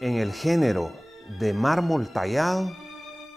en el género de mármol tallado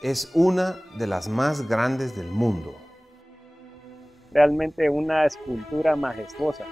es una de las más grandes del mundo. Realmente una escultura majestuosa.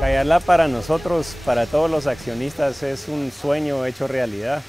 Cayalá para nosotros, para todos los accionistas, es un sueño hecho realidad.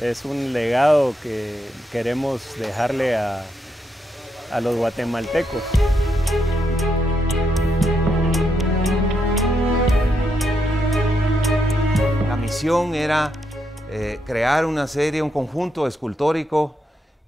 Es un legado que queremos dejarle a, a los guatemaltecos. Era eh, crear una serie, un conjunto escultórico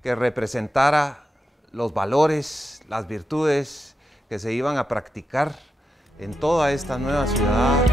que representara los valores, las virtudes que se iban a practicar en toda esta nueva ciudad.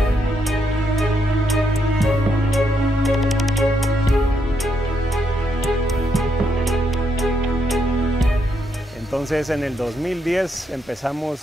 Entonces en el 2010 empezamos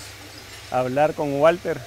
a hablar con Walter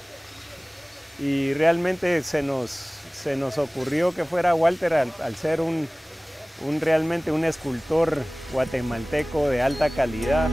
y realmente se nos, se nos ocurrió que fuera Walter al, ser un, un, realmente un escultor guatemalteco de alta calidad.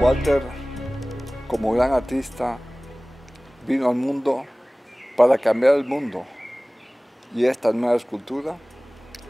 Walter como gran artista, vino al mundo para cambiar el mundo. Y esta nueva escultura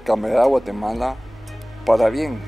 cambiará a Guatemala para bien.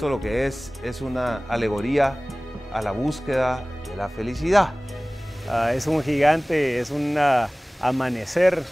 Esto lo que es es una alegoría a la búsqueda de la felicidad. Uh, es un gigante, es un amanecer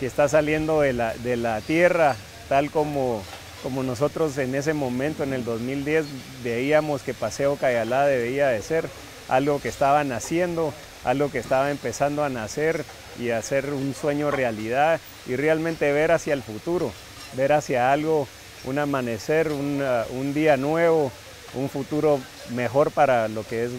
que está saliendo de la, de la tierra, tal como, como nosotros en ese momento, en el 2010, veíamos que Paseo Cayalá debía de ser algo que estaba naciendo, algo que estaba empezando a nacer y a hacer un sueño realidad y realmente ver hacia el futuro, ver hacia algo, un amanecer, un, un día nuevo, un futuro mejor para lo que es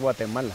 Guatemala.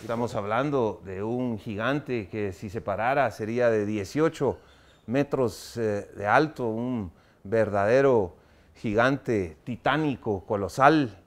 Estamos hablando de un gigante que si se parara sería de 18 metros eh, de alto, un verdadero gigante titánico, colosal.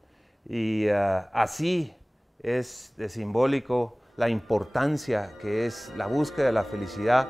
Y uh, así es de simbólico la importancia que es la búsqueda de la felicidad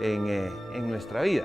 en, eh, en nuestra vida.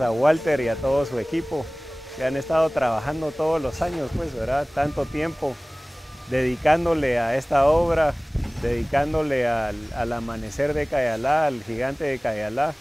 A Walter y a todo su equipo que han estado trabajando todos los años, pues, ¿verdad? Tanto tiempo dedicándole a esta obra, dedicándole al, al amanecer de Cayalá, al gigante de Cayalá,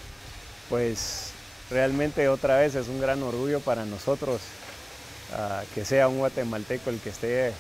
pues realmente otra vez es un gran orgullo para nosotros uh, que sea un guatemalteco el que esté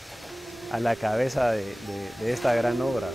a la cabeza de, esta gran obra.